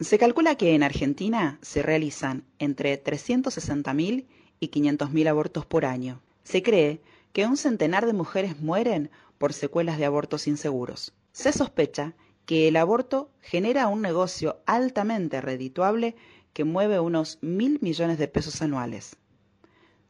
Se calcula que en Argentina se realizan entre 360.000 y 500.000 abortos por año. Se cree que un centenar de mujeres mueren por secuelas de abortos inseguros. Se sospecha que el aborto genera un negocio altamente redituable que mueve unos mil millones de pesos anuales.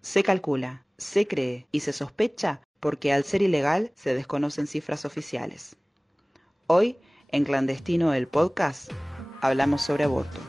Se calcula, se cree y se sospecha porque al ser ilegal se desconocen cifras oficiales. Hoy, en Clandestino el Podcast, hablamos sobre aborto.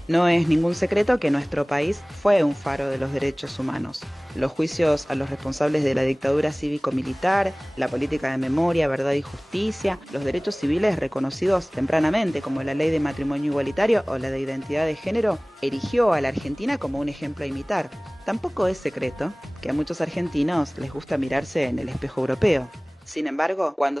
No es ningún secreto que nuestro país fue un faro de los derechos humanos. Los juicios a los responsables de la dictadura cívico-militar, la política de memoria, verdad y justicia, los derechos civiles reconocidos tempranamente como la ley de matrimonio igualitario o la de identidad de género, erigió a la Argentina como un ejemplo a imitar. Tampoco es secreto que a muchos argentinos les gusta mirarse en el espejo europeo. Sin embargo, cuando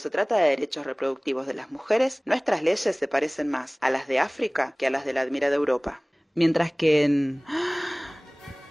se trata de derechos reproductivos de las mujeres, nuestras leyes se parecen más a las de África que a las de la admirada Europa. Mientras que en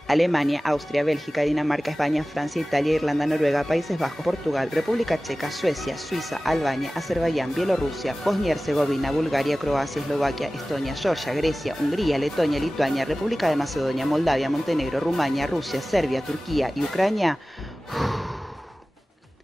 Alemania, Austria, Bélgica, Dinamarca, España, Francia, Italia, Irlanda, Noruega, Países Bajos, Portugal, República Checa, Suecia, Suiza, Albania, Azerbaiyán, Bielorrusia, Bosnia Herzegovina, Bulgaria, Croacia, Eslovaquia, Estonia, Georgia, Grecia, Hungría, Letonia, Lituania, República de Macedonia, Moldavia, Montenegro, Rumania, Rusia, Serbia, Turquía y Ucrania.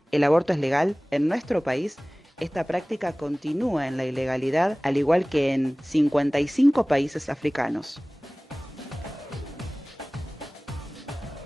El aborto es legal en nuestro país. Esta práctica continúa en la ilegalidad, al igual que en 55 países africanos.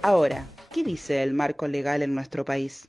Ahora, ¿qué dice el marco legal en nuestro país?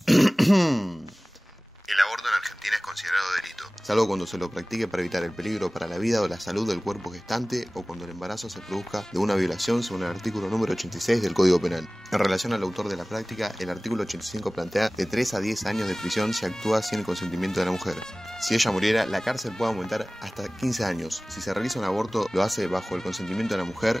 El aborto en Argentina es considerado delito, salvo cuando se lo practique para evitar el peligro para la vida o la salud del cuerpo gestante o cuando el embarazo se produzca de una violación según el artículo número 86 del Código Penal. En relación al autor de la práctica, el artículo 85 plantea de 3 a 10 años de prisión si actúa sin el consentimiento de la mujer. Si ella muriera, la cárcel puede aumentar hasta 15 años. Si se realiza un aborto, lo hace bajo el consentimiento de la mujer,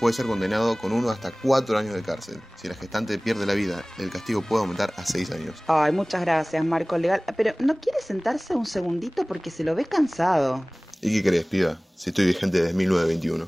puede ser condenado con uno hasta 4 años de cárcel. Si la gestante pierde la vida, el castigo puede aumentar a 6 años. Ay, muchas gracias, Marco Legal. Pero ¿no quiere sentarse un segundito porque se lo ve cansado? ¿Y qué crees, piba? Si estoy vigente desde 1921.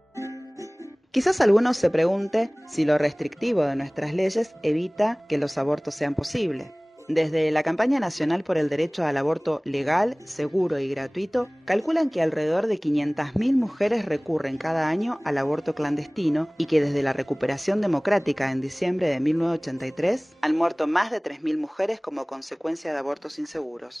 Quizás alguno se pregunte si lo restrictivo de nuestras leyes evita que los abortos sean posibles. Desde la campaña nacional por el derecho al aborto legal, seguro y gratuito, calculan que alrededor de 500.000 mujeres recurren cada año al aborto clandestino y que desde la recuperación democrática en diciembre de 1983 han muerto más de 3.000 mujeres como consecuencia de abortos inseguros.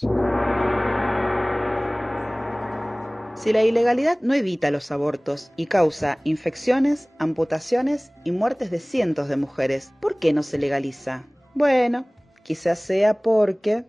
Si la ilegalidad no evita los abortos y causa infecciones, amputaciones y muertes de cientos de mujeres, ¿por qué no se legaliza? Bueno, quizás sea porque...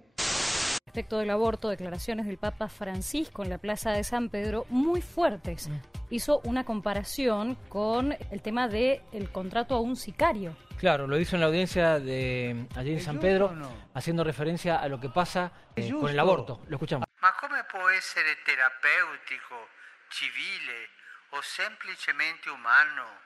Respecto del aborto, declaraciones del Papa Francisco en la Plaza de San Pedro muy fuertes. Hizo una comparación con el tema del el contrato a un sicario. Claro, lo hizo en la audiencia de allí en San Pedro, haciendo referencia a lo que pasa eh, con el aborto. Lo escuchamos. Ma come può essere terapeutico, civile o semplicemente umano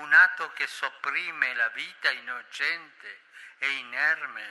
un atto che sopprime la vita innocente e inerme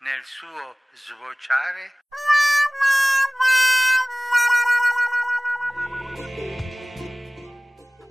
nel suo sbocciare?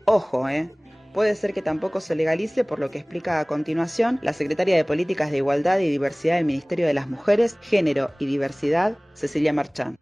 Ojo, ¿eh? Puede ser que tampoco se legalice por lo que explica a continuación la secretaria de Políticas de Igualdad y Diversidad del Ministerio de las Mujeres, Género y Diversidad, Cecilia Marchán.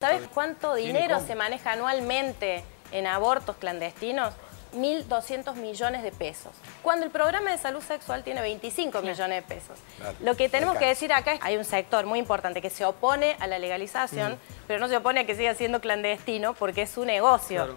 ¿Sabes cuánto dinero se maneja anualmente en abortos clandestinos? 1.200 millones de pesos. Cuando el programa de salud sexual tiene 25 millones de pesos. Lo que tenemos que decir acá es que hay un sector muy importante que se opone a la legalización, pero no se opone a que siga siendo clandestino porque es su negocio.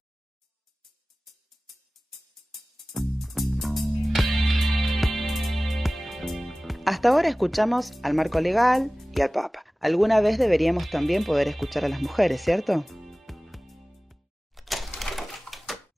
Hasta ahora escuchamos al marco legal y al Papa. Alguna vez deberíamos también poder escuchar a las mujeres, ¿cierto?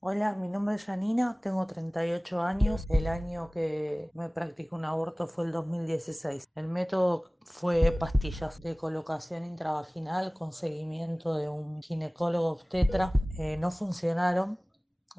Hola, mi nombre es Janina, tengo 38 años. El año que me practicé un aborto fue el 2016. El método fue pastillas de colocación intravaginal con seguimiento de un ginecólogo obstetra. Eh, no funcionaron,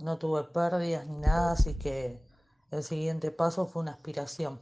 no tuve pérdidas ni nada, así que el siguiente paso fue una aspiración.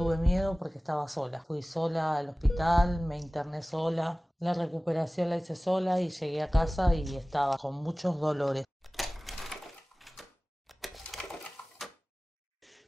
Tuve miedo porque estaba sola. Fui sola al hospital, me interné sola. La recuperación la hice sola y llegué a casa y estaba con muchos dolores.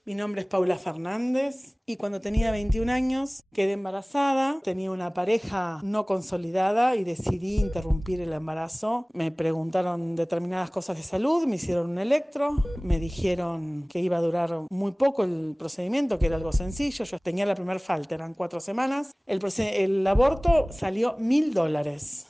Mi nombre es Paula Fernández y cuando tenía 21 años quedé embarazada, tenía una pareja no consolidada y decidí interrumpir el embarazo. Me preguntaron determinadas cosas de salud, me hicieron un electro, me dijeron que iba a durar muy poco el procedimiento, que era algo sencillo. Yo tenía la primera falta, eran cuatro semanas. El, el aborto salió mil dólares.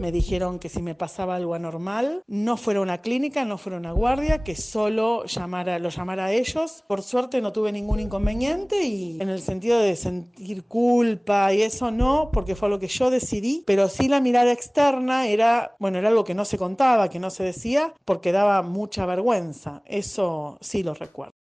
Me dijeron que si me pasaba algo anormal, no fuera una clínica, no fuera una guardia, que solo llamara, lo llamara a ellos. Por suerte no tuve ningún inconveniente y en el sentido de sentir culpa y eso no, porque fue lo que yo decidí, pero sí la mirada externa era, bueno, era algo que no se contaba, que no se decía, porque daba mucha vergüenza. Eso sí lo recuerdo.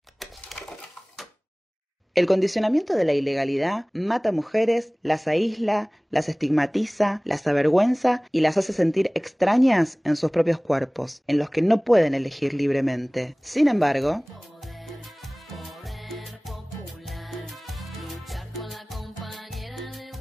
El condicionamiento de la ilegalidad mata mujeres, las aísla, las estigmatiza, las avergüenza y las hace sentir extrañas en sus propios cuerpos, en los que no pueden elegir libremente. Sin embargo,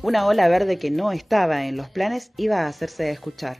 una ola verde que no estaba en los planes iba a hacerse escuchar.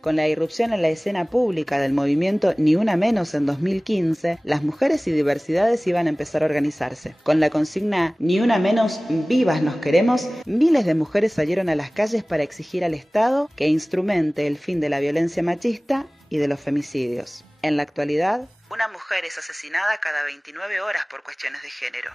Con la irrupción en la escena pública del movimiento Ni Una Menos en 2015, las mujeres y diversidades iban a empezar a organizarse. Con la consigna Ni Una Menos, vivas nos queremos, miles de mujeres salieron a las calles para exigir al Estado que instrumente el fin de la violencia machista y de los femicidios. En la actualidad, una mujer es asesinada cada 29 horas por cuestiones de género.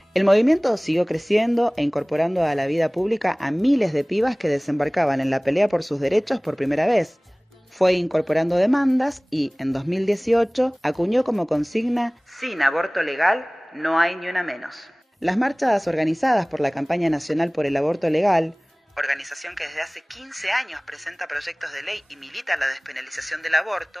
El movimiento siguió creciendo e incorporando a la vida pública a miles de pibas que desembarcaban en la pelea por sus derechos por primera vez. Fue incorporando demandas y, en 2018, acuñó como consigna Sin aborto legal no hay ni una menos. Las marchas organizadas por la Campaña Nacional por el Aborto Legal, organización que desde hace 15 años presenta proyectos de ley y milita la despenalización del aborto,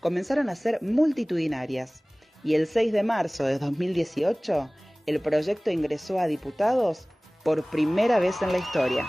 comenzaron a ser multitudinarias. Y el 6 de marzo de 2018, el proyecto ingresó a diputados por primera vez en la historia.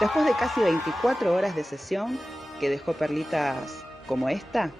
Después de casi 24 horas de sesión, que dejó perlitas como esta,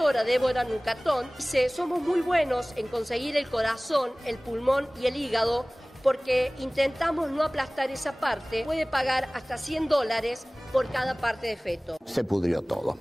doctora Débora Nucatón dice, somos muy buenos en conseguir el corazón, el pulmón y el hígado porque intentamos no aplastar esa parte. Puede pagar hasta 100 dólares por cada parte de feto. Se pudrió todo.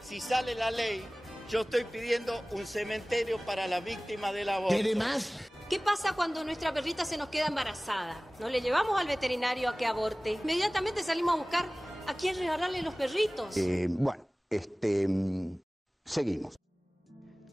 Si sale la ley, yo estoy pidiendo un cementerio para la víctima del aborto. ¿Quiere más? ¿Qué pasa cuando nuestra perrita se nos queda embarazada? ¿No le llevamos al veterinario a que aborte? Inmediatamente salimos a buscar a quién regalarle los perritos. Eh, bueno, este, mm, seguimos.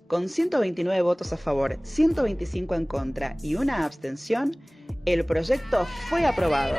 Con 129 votos a favor, 125 en contra y una abstención, el proyecto fue aprobado.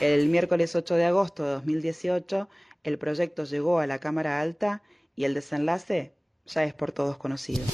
El miércoles 8 de agosto de 2018, el proyecto llegó a la Cámara Alta y el desenlace ya es por todos conocido.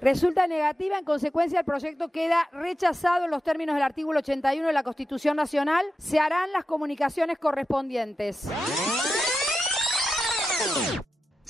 Resulta negativa, en consecuencia el proyecto queda rechazado en los términos del artículo 81 de la Constitución Nacional. Se harán las comunicaciones correspondientes.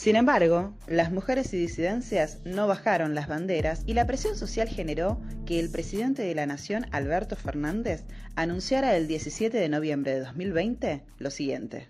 Sin embargo, las mujeres y disidencias no bajaron las banderas y la presión social generó que el presidente de la Nación, Alberto Fernández, anunciara el 17 de noviembre de 2020 lo siguiente.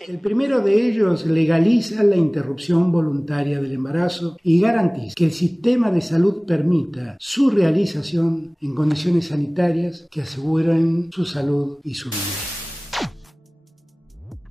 El primero de ellos legaliza la interrupción voluntaria del embarazo y garantiza que el sistema de salud permita su realización en condiciones sanitarias que aseguren su salud y su vida.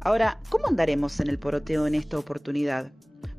Ahora, ¿cómo andaremos en el poroteo en esta oportunidad?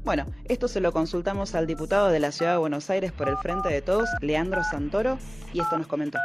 Bueno, esto se lo consultamos al diputado de la Ciudad de Buenos Aires por el Frente de Todos, Leandro Santoro, y esto nos comentó.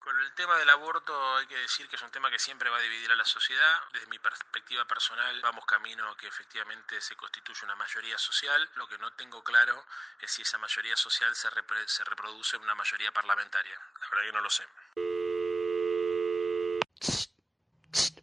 Con el tema del aborto hay que decir que es un tema que siempre va a dividir a la sociedad. Desde mi perspectiva personal vamos camino a que efectivamente se constituya una mayoría social. Lo que no tengo claro es si esa mayoría social se, se reproduce en una mayoría parlamentaria. La verdad que no lo sé.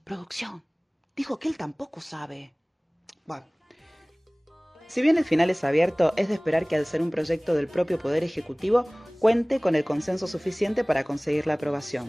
Producción. Dijo que él tampoco sabe. Bueno. Si bien el final es abierto, es de esperar que al ser un proyecto del propio Poder Ejecutivo cuente con el consenso suficiente para conseguir la aprobación.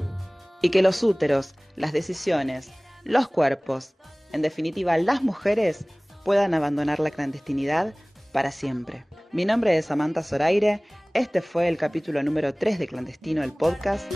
Y que los úteros, las decisiones, los cuerpos, en definitiva las mujeres, puedan abandonar la clandestinidad para siempre. Mi nombre es Samantha Zoraire, este fue el capítulo número 3 de Clandestino, el podcast.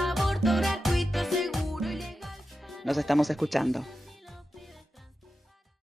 Nos estamos escuchando.